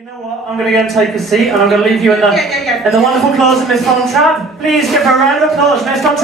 You know what? I'm going to go and take a seat, and I'm going to leave you in the Yeah, yeah, yeah. in the wonderful claws of Miss Von Please give her a round of applause, Miss Von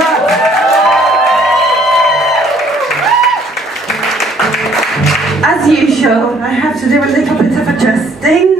As usual, I have to do a little bit of adjusting.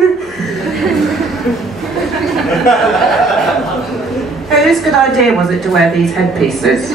Whose good idea was it to wear these headpieces?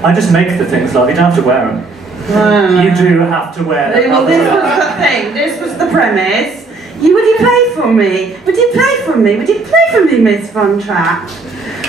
I just make the things, love. You don't have to wear them. Ah. You do have to wear them. Well, this was the thing. This was the premise. You would you play for me? Would you play for me? Would you play for me, Miss Von Trapp?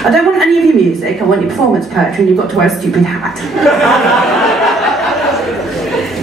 I don't want any of your music. I want your performance poetry, and you've got to wear a stupid hat.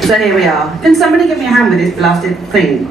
so here we are. Can somebody give me a hand with this blasted thing?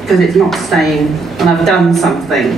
Because it's not staying, and I've done something.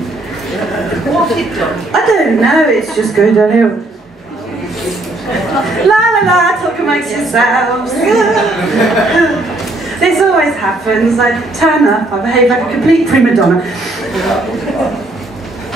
What have you done? I don't know. It's just good. I know. La la la, talk amongst yourselves. this always happens. I turn up, I behave like a complete prima donna.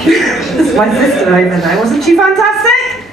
That's my sister over there. Wasn't she fantastic?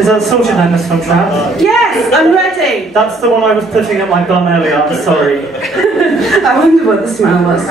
Is that sorted now, Miss Von Trapp? Yes, I'm ready. That's the one I was putting at my bum earlier. I'm sorry. I wonder what the smell was.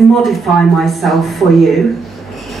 modify myself for you.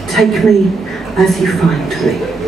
Take me as you find me.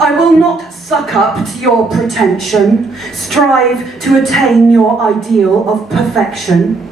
I will not suck up to your pretension, strive to attain your ideal of perfection.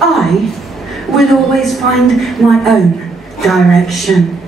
I will always find my own direction.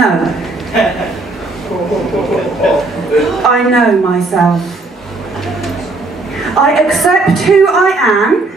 No. I know myself. I accept who I am.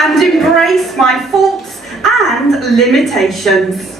and embrace my faults and limitations.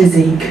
Physique.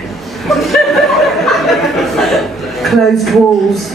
closed walls,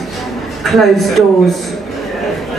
closed doors,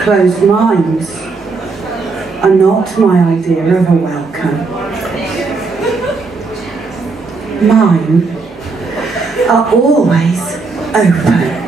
closed minds are not my idea of a welcome. Mine are always open.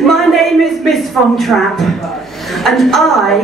My name is Miss Von Trapp, and I,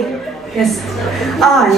yes, I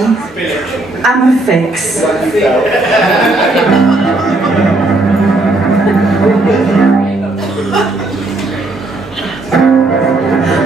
am a fix.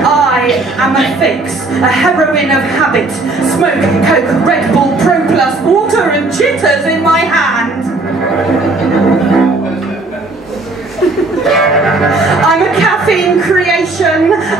I am a fix, a heroine of habit, smoke, coke, Red Bull, Pro Plus, water and jitters in my hand.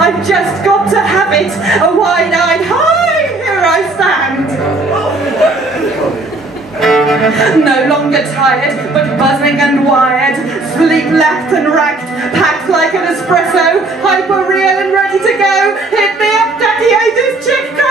I've just got to have it. A wide-eyed, hi, here I stand. no longer tired, but buzzing and wired. Sleep left and racked, packed like an espresso. Hyper real and ready to go. Hit me up, Daddy I just checked.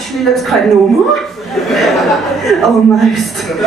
Actually looks quite normal. Almost. and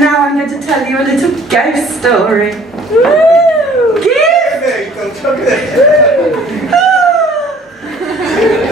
now I'm going to tell you a little ghost story. Woo! Give!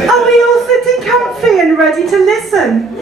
Are we all sitting comfy and ready to listen?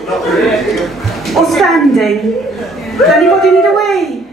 Or standing? Does anybody need a wee?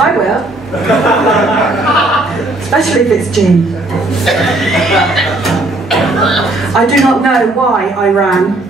I will. Especially if it's gin. I do not know why I ran.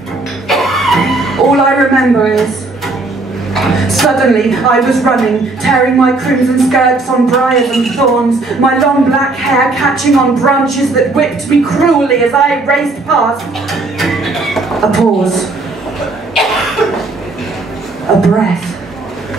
Suddenly, I was running, tearing my crimson skirts on briars and thorns, my long black hair catching on branches that whipped me cruelly as I raced past. A pause. A breath.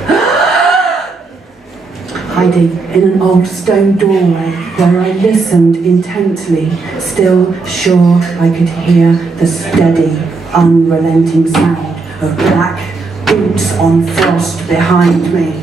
Hiding in an old stone doorway where I listened intently, still sure I could hear the steady, unrelenting sound of black boots on frost behind me.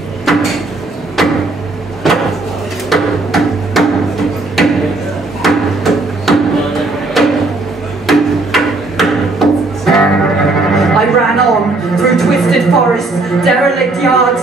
I ran on through twisted forests, derelict yards,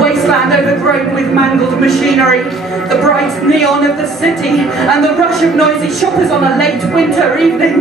wasteland overgrown with mangled machinery, the bright neon of the city, and the rush of noisy shoppers on a late winter evening.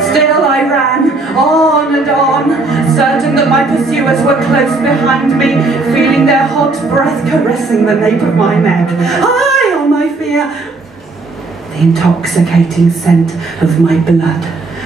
Still I ran, on and on, certain that my pursuers were close behind me, feeling their hot breath caressing the nape of my neck. High oh, on my fear, the intoxicating scent of my blood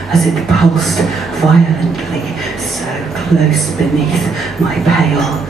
as it pulsed violently so close beneath my pale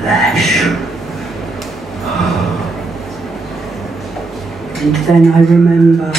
flesh. And then I remember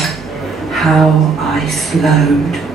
how I slowed.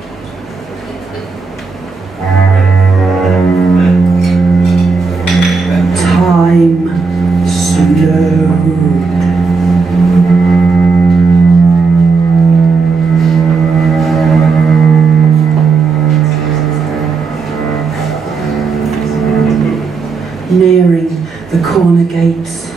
Nearing the corner gates,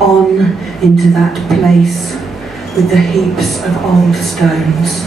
on into that place with the heaps of old stones,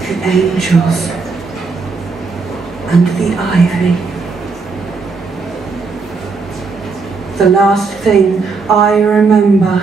the angels, and the ivy. The last thing I remember.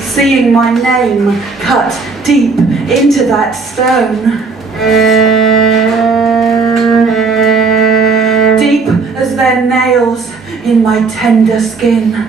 Seeing my name cut deep into that stone. Deep as their nails in my tender skin.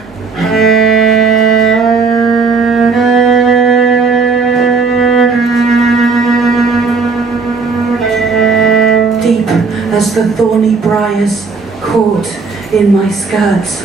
As the thorny briars caught in my skirts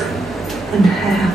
and hair.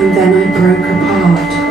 And then I broke apart.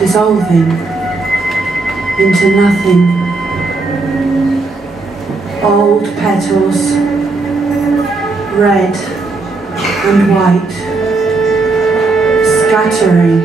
dissolving into nothing. Old petals, red and white, scattering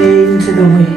into the wind.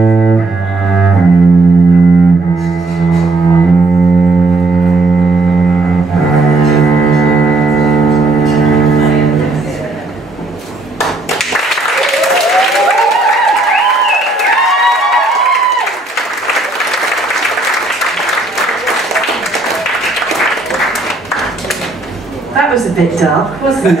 Bit dark, wasn't it?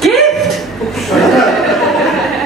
Gift!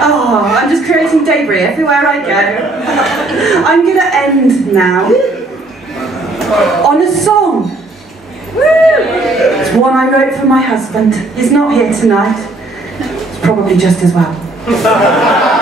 Oh, I'm just creating debris everywhere I go. I'm gonna end now on a song. It's one I wrote for my husband. He's not here tonight. It's probably just as well.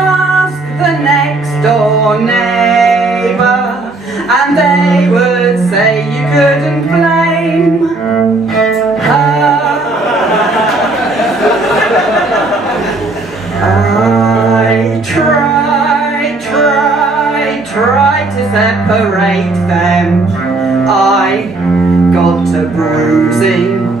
Got to bruising.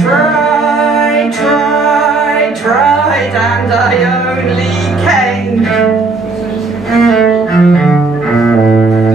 Try, try, tried, and I only came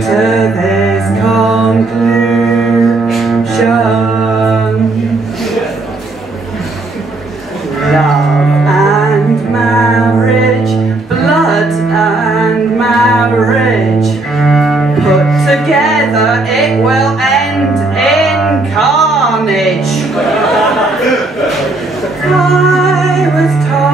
to this conclusion. Love and marriage, blood and marriage. Put together, it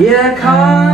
you can't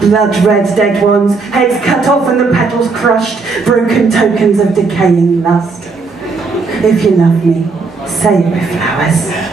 blood red dead ones, heads cut off and the petals crushed, broken tokens of decaying lust. If you love me, say it with flowers.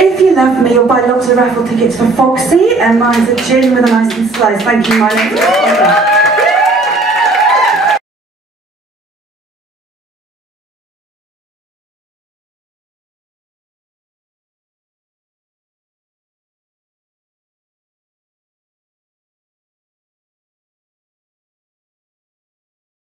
If you love me, you'll buy lots of raffle tickets for Foxy, and mine's a gin with a nice slice. Thank you, my name.